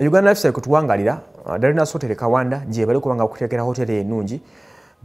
uganda lifestyle kutuwangalira uh, dalina sotere kawanda gye bali kubanga kuteekera hoteri enungi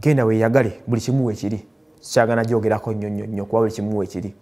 genda weeyagale buli kimu wekiri kyagana gyogerako nnyo nnyo nnyo kuba buli kimu wekiri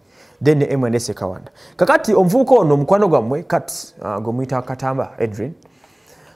then ne mns kawanda. Kakati omuvubuka ono omukwano gwammwe kat uh, gwemuyita katamba edrin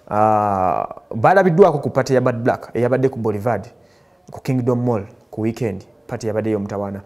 uh, balabiddwako ku pate ya bad black eyabadde ku bolivard ku kingdom mall ku weekend pate yabadde yomutawaana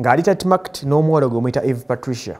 ng'ali tatmarkt n'omuwala gwemuyita eve patricia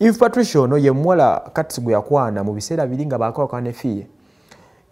eve patricia ono ye muwala kati gwe yakwana mu biseera biri nga bakawaka nefiye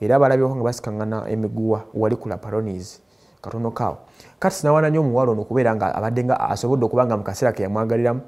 era balabyeko nga basikaŋŋana emiguwa wali ku laparonis katono kaawo. Kati sinawana nnyo omuwala ono okubeera nga abadde nga asobodde okuba nga mu kaseera ke yamwagaliramu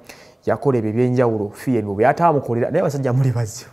yakola ebyo ebyenjawulo. Fiye nibwe byatamukolera naye basajja muli bazio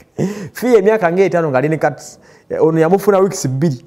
fiye emyaka ngaetaano ng'ali ne kati ono yamufuna wiikisi bbiri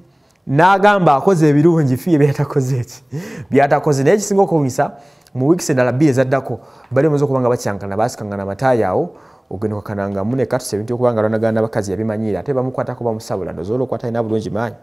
n'agamba akoze ebirungi fiye byatakoze eki? Byatakoze naye ekisinga okuwunyisa mu wiikisi endala bbiri ezaddako bali omaze okuba nga bakyankana basikangana amataayi awo ogenda okakanangamu ne katusa ebintu okuba nga lwanagana n'abakazi yabimanyiira ate bamukwatako bamusabula ndozola okwata alina bulungi maanyi.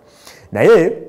Naye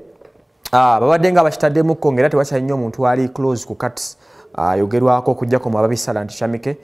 ah, babadde nga bakitaddemukko ngaera tewakyali nnyo omuntu ali close ku kats ayogerwako okugjako mu ababisala nti shamike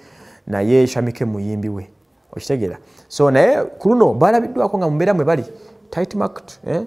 naye shamike muyimbi we okitegeera. So naye ku luno balabiddwako nga mubeera mwe bali tight market eh?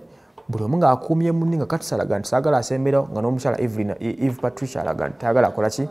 Buli omu ngaakuumye munni nga katusa alaga nti saagala asemberawo nga n'omukyala eve patricia alaga nti tayagala akola ki?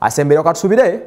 Asemberawo katusubire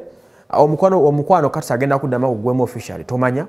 omukwano omukwano katusa agenda kuddamu akugwemu official tomanya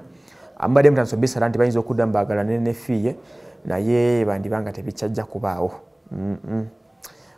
ambadde mutanso bisala nti bayinza okuddamu baagala nenefiiye naye bandibanga tebikyajja kubaawo.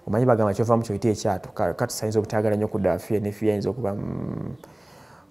Omanyi bagamba kyovamu kyoyita ekyato. Ka- katusa ayinza obutayagala nnyo okudda fiye nefiiye ayinza okuba mm,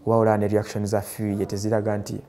kubawulaa ne reaction za fiiye teziraga nti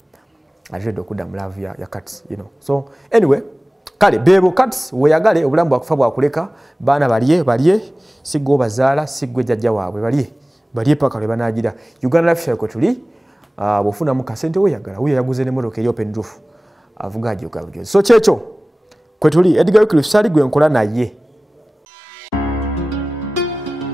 atiredde okudda mu laavu ya, cuts, you know. so anyway kale bebo cuts weyagale obulamu bwakufa bwakuleka baana balye balye sigwe obazaala sigwe jjajja waabwe balye balye paka lwe banagira uganda lifestyle kwe tuli uh, bwofunamu kasente weyagala wuyo yaguze nemotoka eri open roof. Avuga ajoga bujozi so kyekyo kwe tuli edgar wikilifu sali gwe nkola naye